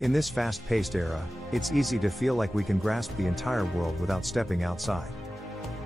In this fast paced era, it's easy to feel like we can grasp the entire world without stepping outside.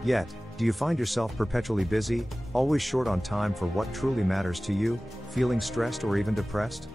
Yet, do you find yourself perpetually busy, always short on time for what truly matters to you, feeling stressed or even depressed?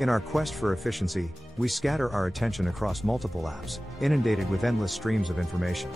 In our quest for efficiency, we scatter our attention across multiple apps, inundated with endless streams of information.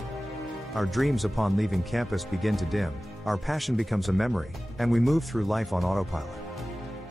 Our dreams upon leaving campus begin to dim, our passion becomes a memory, and we move through life on autopilot.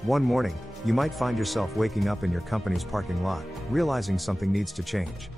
One morning, you might find yourself waking up in your company's parking lot, realizing something needs to change.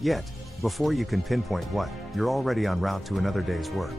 Yet, before you can pinpoint what, you're already en route to another day's work.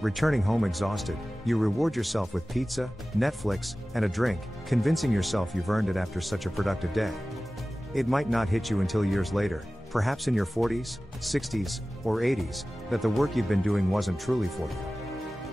Returning home exhausted, you reward yourself with pizza, Netflix, and a drink, convincing yourself you've earned it after such a productive day. It might not hit you until years later, perhaps in your 40s, 60s, or 80s, that the work you've been doing wasn't truly for you.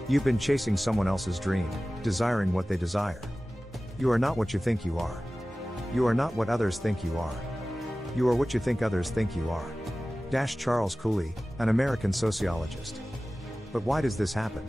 You've been chasing someone else's dream, desiring what they desire. You are not what you think you are. You are not what others think you are. You are what you think others think you are. Dash Charles Cooley, an American sociologist. But why does this happen?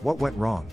What went wrong?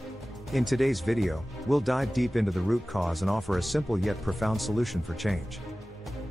In today's video, we'll dive deep into the root cause and offer a simple yet profound solution for change.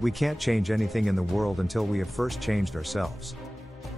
We can't change anything in the world until we have first changed ourselves.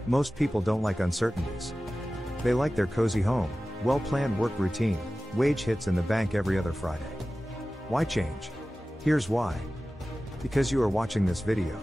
Most people don't like uncertainties. They like their cozy home, well planned work routine, wage hits in the bank every other Friday. Why change? Here's why. Because you are watching this video.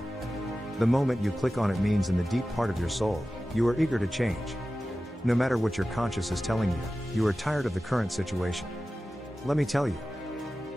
The moment you click on it means in the deep part of your soul, you are eager to change. No matter what your conscience is telling you, you are tired of the current situation. Let me tell you,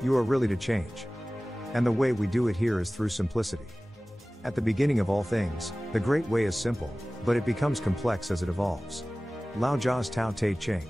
you are really to change. And the way we do it here is through simplicity. At the beginning of all things, the great way is simple, but it becomes complex as it evolves. Lao Tzu's Tao Te Ching.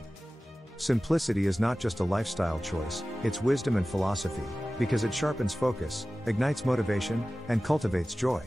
Simplicity is not just a lifestyle choice, it's wisdom and philosophy, because it sharpens focus, ignites motivation, and cultivates joy.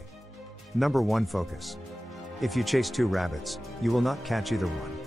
Number 1 Focus. If you chase two rabbits, you will not catch either one.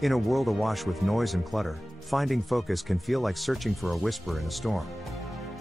In a world awash with noise and clutter, finding focus can feel like searching for a whisper in a storm.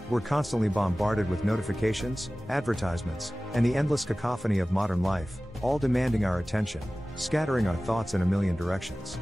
We're constantly bombarded with notifications, advertisements, and the endless cacophony of modern life, all demanding our attention, scattering our thoughts in a million directions.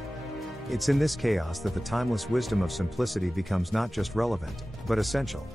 It's in this chaos that the timeless wisdom of simplicity becomes not just relevant, but essential.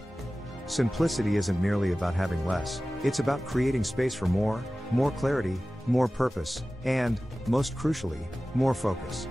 Simplicity isn't merely about having less, it's about creating space for more, more clarity, more purpose, and, most crucially, more focus.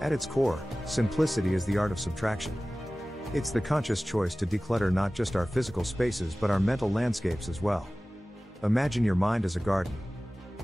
At its core, simplicity is the art of subtraction. It's the conscious choice to declutter not just our physical spaces but our mental landscapes as well. Imagine your mind as a garden.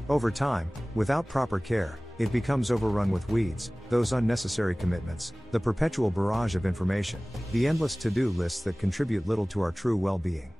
Over time, without proper care, it becomes overrun with weeds, those unnecessary commitments, the perpetual barrage of information, the endless to do lists that contribute little to our true well being.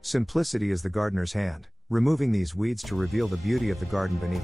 Simplicity is the gardener's hand, removing these weeds to reveal the beauty of the garden beneath.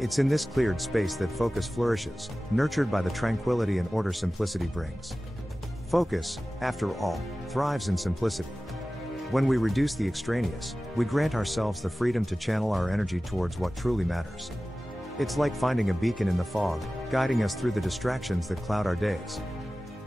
It's in this cleared space that focus flourishes, nurtured by the tranquility and order simplicity brings. Focus, after all, thrives in simplicity. When we reduce the extraneous, we grant ourselves the freedom to channel our energy towards what truly matters. It's like finding a beacon in the fog, guiding us through the distractions that cloud our days.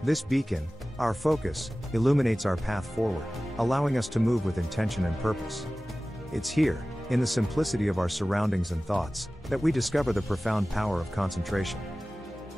This beacon, our focus, illuminates our path forward, allowing us to move with intention and purpose. It's here, in the simplicity of our surroundings and thoughts, that we discover the profound power of concentration.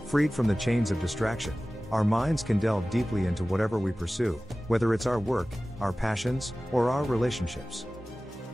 Freed from the chains of distraction, our minds can delve deeply into whatever we pursue, whether it's our work, our passions, or our relationships.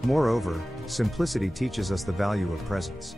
Moreover, simplicity teaches us the value of presence.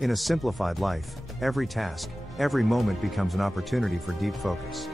In a simplified life, every task, every moment becomes an opportunity for deep focus.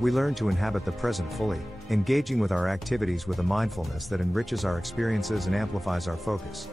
We learn to inhabit the present fully, engaging with our activities with a mindfulness that enriches our experiences and amplifies our focus.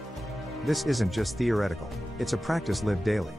This isn't just theoretical, it's a practice lived daily.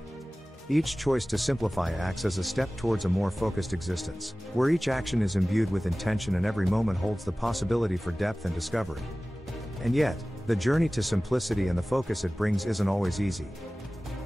Each choice to simplify acts as a step towards a more focused existence, where each action is imbued with intention and every moment holds the possibility for depth and discovery. And yet, the journey to simplicity and the focus it brings isn't always easy.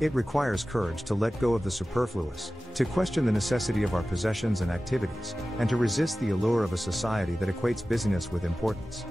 It requires courage to let go of the superfluous, to question the necessity of our possessions and activities, and to resist the allure of a society that equates busyness with importance.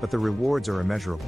But the rewards are immeasurable.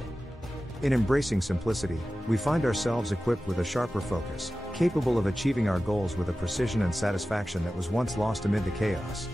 In embracing simplicity, we find ourselves equipped with a sharper focus, capable of achieving our goals with a precision and satisfaction that was once lost amid the chaos.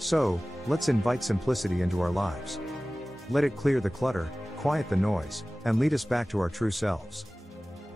So, let's invite simplicity into our lives. Let it clear the clutter, quiet the noise, and lead us back to our true selves.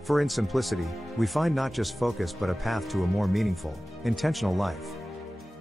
For in simplicity, we find not just focus but a path to a more meaningful, intentional life.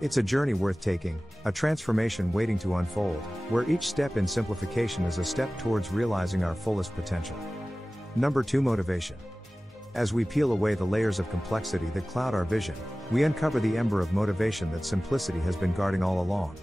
It's a journey worth taking, a transformation waiting to unfold, where each step in simplification is a step towards realizing our fullest potential. Number 2 Motivation. As we peel away the layers of complexity that cloud our vision, we uncover the ember of motivation that simplicity has been guarding all along.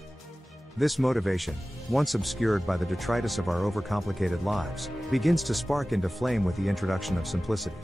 This motivation, once obscured by the detritus of our overcomplicated lives, begins to spark into flame with the introduction of simplicity.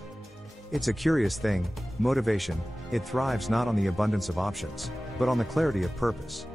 It's a curious thing, motivation, it thrives not on the abundance of options, but on the clarity of purpose.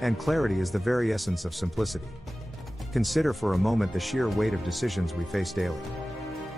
And clarity is the very essence of simplicity. Consider for a moment the sheer weight of decisions we face daily.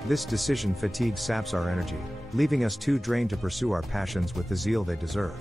This decision fatigue saps our energy, leaving us too drained to pursue our passions with the zeal they deserve.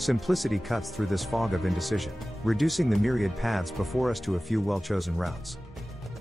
Simplicity cuts through this fog of indecision, reducing the myriad paths before us to a few well chosen routes.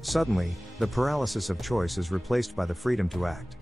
Suddenly, the paralysis of choice is replaced by the freedom to act.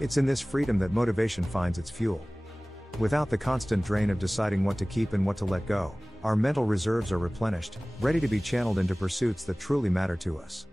It's in this freedom that motivation finds its fuel. Without the constant drain of deciding what to keep and what to let go, our mental reserves are replenished, ready to be channeled into pursuits that truly matter to us.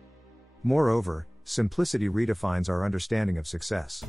Moreover, simplicity redefines our understanding of success.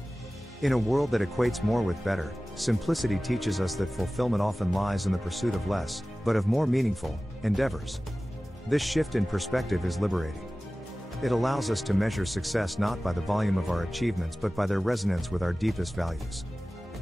In a world that equates more with better, simplicity teaches us that fulfillment often lies in the pursuit of less, but of more meaningful, endeavors. This shift in perspective is liberating. It allows us to measure success not by the volume of our achievements but by their resonance with our deepest values.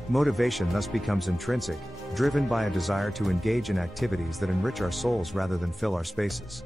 Motivation thus becomes intrinsic, driven by a desire to engage in activities that enrich our souls rather than fill our spaces.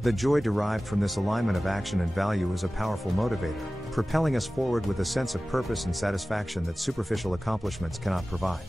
The joy derived from this alignment of action and value is a powerful motivator, propelling us forward with a sense of purpose and satisfaction that superficial accomplishments cannot provide.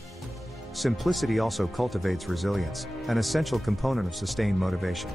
Simplicity also cultivates resilience, an essential component of sustained motivation.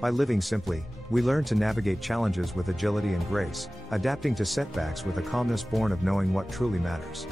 By living simply, we learn to navigate challenges with agility and grace, adapting to setbacks with a calmness born of knowing what truly matters.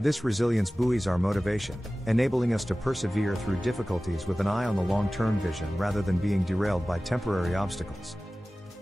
This resilience buoys our motivation, enabling us to persevere through difficulties with an eye on the long term vision rather than being derailed by temporary obstacles.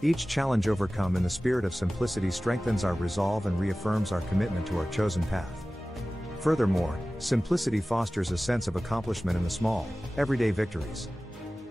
Each challenge overcome in the spirit of simplicity strengthens our resolve and reaffirms our commitment to our chosen path. Furthermore, simplicity fosters a sense of accomplishment in the small, everyday victories.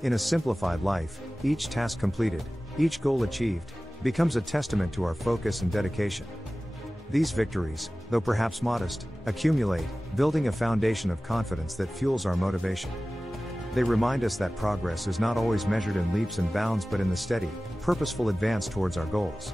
In a simplified life, each task completed, each goal achieved, becomes a testament to our focus and dedication. These victories, though perhaps modest, accumulate, building a foundation of confidence that fuels our motivation. They remind us that progress is not always measured in leaps and bounds but in the steady, purposeful advance towards our goals.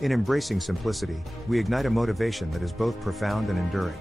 In embracing simplicity, we ignite a motivation that is both profound and enduring.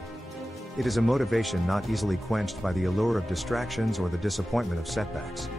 It is a motivation not easily quenched by the allure of distractions or the disappointment of setbacks.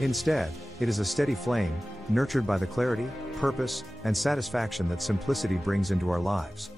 Instead, it is a steady flame, nurtured by the clarity, purpose, and satisfaction that simplicity brings into our lives.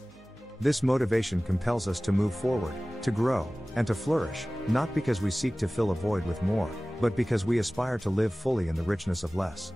This motivation compels us to move forward, to grow, and to flourish, not because we seek to fill a void with more, but because we aspire to live fully in the richness of less.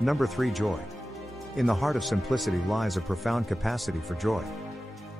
Number 3 Joy. In the heart of simplicity lies a profound capacity for joy.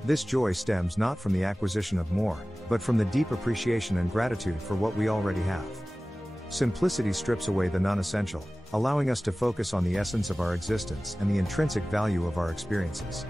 This joy stems not from the acquisition of more, but from the deep appreciation and gratitude for what we already have. Simplicity strips away the non essential, allowing us to focus on the essence of our existence and the intrinsic value of our experiences.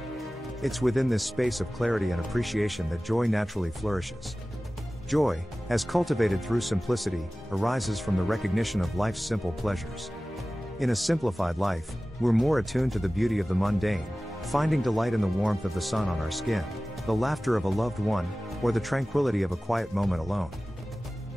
It's within this space of clarity and appreciation that joy naturally flourishes. Joy, as cultivated through simplicity, arises from the recognition of life's simple pleasures. In a simplified life, we're more attuned to the beauty of the mundane, finding delight in the warmth of the sun on our skin, the laughter of a loved one, or the tranquility of a quiet moment alone.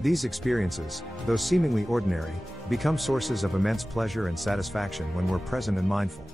These experiences, though seemingly ordinary, become sources of immense pleasure and satisfaction when we're present and mindful.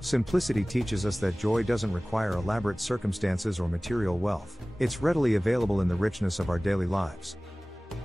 Simplicity teaches us that joy doesn't require elaborate circumstances or material wealth, it's readily available in the richness of our daily lives.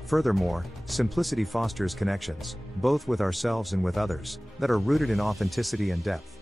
Furthermore, simplicity fosters connections, both with ourselves and with others, that are rooted in authenticity and depth.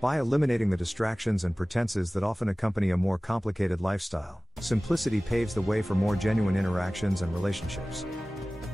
By eliminating the distractions and pretenses that often accompany a more complicated lifestyle, simplicity paves the way for more genuine interactions and relationships.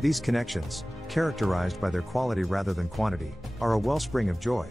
These connections, characterized by their quality rather than quantity, are a wellspring of joy.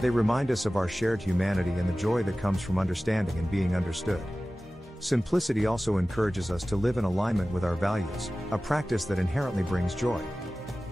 They remind us of our shared humanity and the joy that comes from understanding and being understood. Simplicity also encourages us to live in alignment with our values, a practice that inherently brings joy.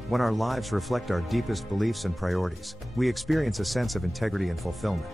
When our lives reflect our deepest beliefs and priorities, we experience a sense of integrity and fulfillment.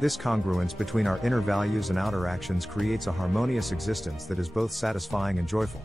This congruence between our inner values and outer actions creates a harmonious existence that is both satisfying and joyful.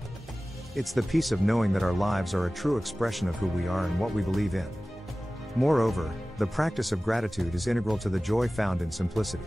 It's the peace of knowing that our lives are a true expression of who we are and what we believe in. Moreover, the practice of gratitude is integral to the joy found in simplicity.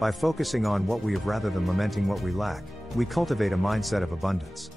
By focusing on what we have rather than lamenting what we lack, we cultivate a mindset of abundance.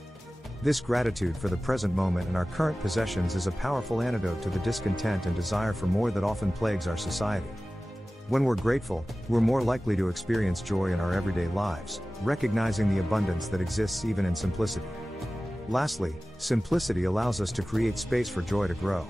This gratitude for the present moment and our current possessions is a powerful antidote to the discontent and desire for more that often plagues our society. When we're grateful, we're more likely to experience joy in our everyday lives, recognizing the abundance that exists even in simplicity. Lastly, simplicity allows us to create space for joy to grow.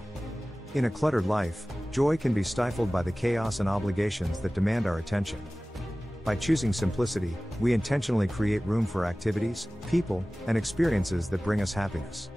In a cluttered life, joy can be stifled by the chaos and obligations that demand our attention. By choosing simplicity, we intentionally create room for activities, people, and experiences that bring us happiness.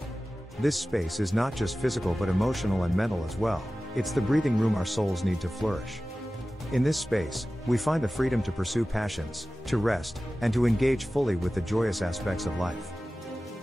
This space is not just physical but emotional and mental as well, it's the breathing room our souls need to flourish. In this space, we find the freedom to pursue passions, to rest, and to engage fully with the joyous aspects of life.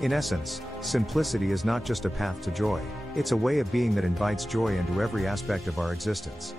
In essence, simplicity is not just a path to joy, it's a way of being that invites joy into every aspect of our existence.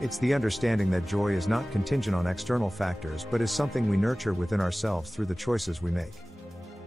It's the understanding that joy is not contingent on external factors but is something we nurture within ourselves through the choices we make.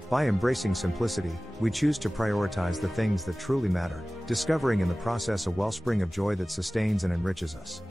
By embracing simplicity, we choose to prioritize the things that truly matter, discovering in the process a wellspring of joy that sustains and enriches us.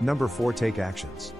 Number 4 Take actions.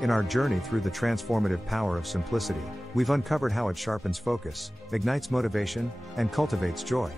In our journey through the transformative power of simplicity, we've uncovered how it sharpens focus, ignites motivation, and cultivates joy.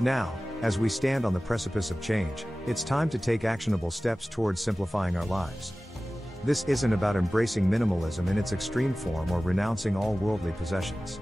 Now, as we stand on the precipice of change, it's time to take actionable steps towards simplifying our lives. This isn't about embracing minimalism in its extreme form or renouncing all worldly possessions.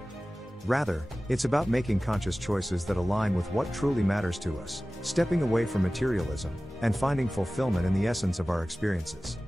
Rather, it's about making conscious choices that align with what truly matters to us, stepping away from materialism, and finding fulfillment in the essence of our experiences.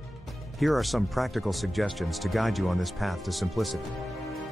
Here are some practical suggestions to guide you on this path to simplicity.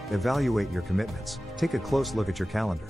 Evaluate your commitments, take a close look at your calendar.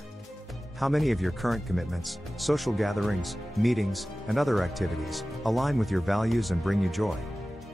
How many of your current commitments, social gatherings, meetings, and other activities align with your values and bring you joy?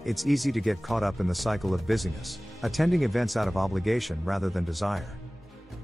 It's easy to get caught up in the cycle of busyness, attending events out of obligation rather than desire.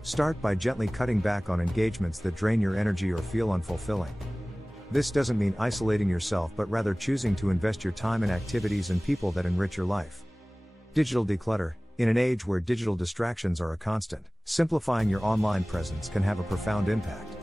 Start by gently cutting back on engagements that drain your energy or feel unfulfilling. This doesn't mean isolating yourself but rather choosing to invest your time in activities and people that enrich your life. Digital declutter, in an age where digital distractions are a constant, simplifying your online presence can have a profound impact.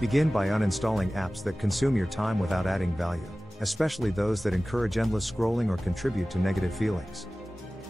Begin by uninstalling apps that consume your time without adding value, especially those that encourage endless scrolling or contribute to negative feelings.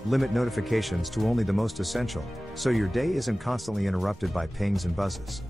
Limit notifications to only the most essential, so your day isn't constantly interrupted by pings and buzzes.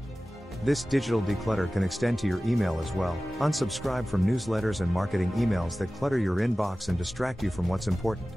This digital declutter can extend to your email as well. Unsubscribe from newsletters and marketing emails that clutter your inbox and distract you from what's important.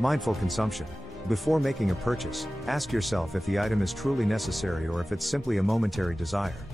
Mindful consumption. Before making a purchase, ask yourself if the item is truly necessary or if it's simply a momentary desire.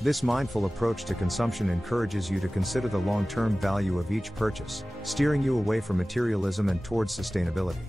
This mindful approach to consumption encourages you to consider the long term value of each purchase, steering you away from materialism and towards sustainability.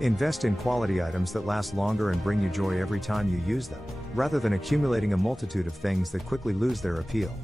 Invest in quality items that last longer and bring you joy every time you use them, rather than accumulating a multitude of things that quickly lose their appeal.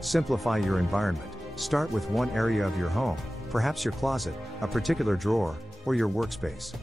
Simplify your environment. Start with one area of your home, perhaps your closet, a particular drawer, or your workspace.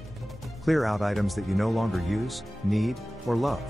Clear out items that you no longer use, need, or love.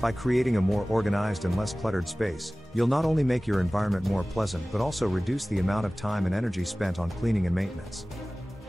By creating a more organized and less cluttered space, you'll not only make your environment more pleasant but also reduce the amount of time and energy spent on cleaning and maintenance.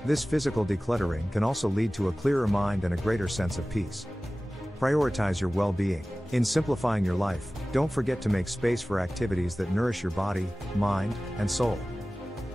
This physical decluttering can also lead to a clearer mind and a greater sense of peace. Prioritize your well being. In simplifying your life, don't forget to make space for activities that nourish your body, mind, and soul.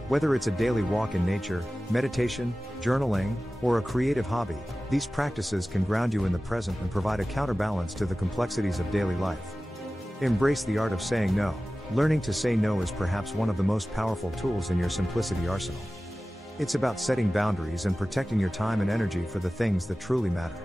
Whether it's a daily walk in nature, meditation, journaling, or a creative hobby, these practices can ground you in the present and provide a counterbalance to the complexities of daily life. Embrace the art of saying no. Learning to say no is perhaps one of the most powerful tools in your simplicity arsenal. It's about setting boundaries and protecting your time and energy for the things that truly matter.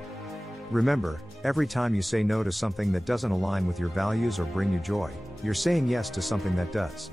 Remember, every time you say no to something that doesn't align with your values or bring you joy, you're saying yes to something that does.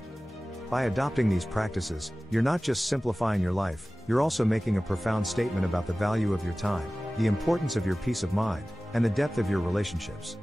By adopting these practices, you're not just simplifying your life, you're also making a profound statement about the value of your time, the importance of your peace of mind, and the depth of your relationships.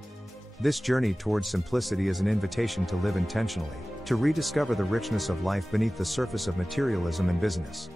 This journey towards simplicity is an invitation to live intentionally, to rediscover the richness of life beneath the surface of materialism and business.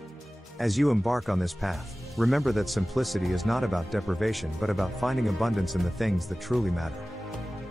As you embark on this path, remember that simplicity is not about deprivation but about finding abundance in the things that truly matter.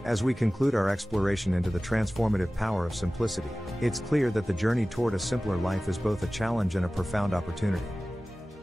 As we conclude our exploration into the transformative power of simplicity, it's clear that the journey toward a simpler life is both a challenge and a profound opportunity.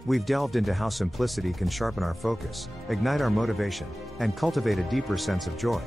We've delved into how simplicity can sharpen our focus, ignite our motivation, and cultivate a deeper sense of joy.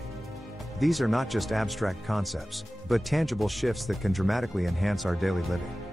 These are not just abstract concepts, but tangible shifts that can dramatically enhance our daily living.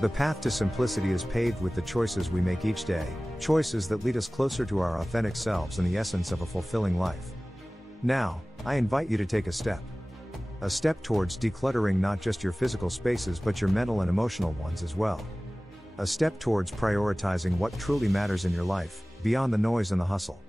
The path to simplicity is paved with the choices we make each day, choices that lead us closer to our authentic selves and the essence of a fulfilling life. Now, I invite you to take a step. A step towards decluttering not just your physical spaces but your mental and emotional ones as well. A step towards prioritizing what truly matters in your life, beyond the noise and the hustle.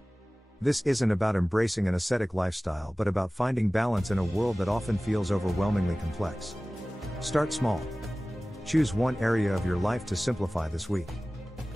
This isn't about embracing an ascetic lifestyle but about finding balance in a world that often feels overwhelmingly complex. Start small. Choose one area of your life to simplify this week.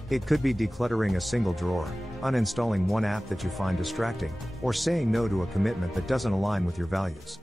It could be decluttering a single drawer, uninstalling one app that you find distracting, or saying no to a commitment that doesn't align with your values.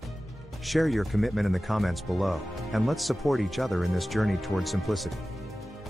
Share your commitment in the comments below, and let's support each other in this journey toward simplicity.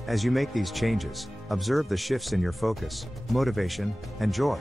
As you make these changes, observe the shifts in your focus, motivation, and joy.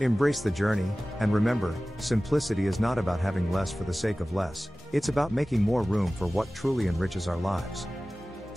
Embrace the journey, and remember, simplicity is not about having less for the sake of less, it's about making more room for what truly enriches our lives.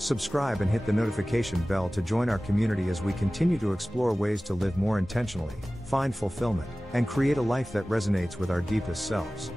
Subscribe and hit the notification bell to join our community as we continue to explore ways to live more intentionally, find fulfillment, and create a life that resonates with our deepest selves.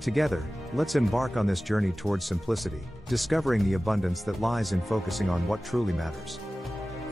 Together, let's embark on this journey towards simplicity, discovering the abundance that lies in focusing on what truly matters.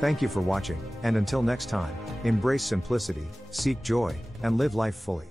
Thank you for watching, and until next time, embrace simplicity, seek joy, and live life fully.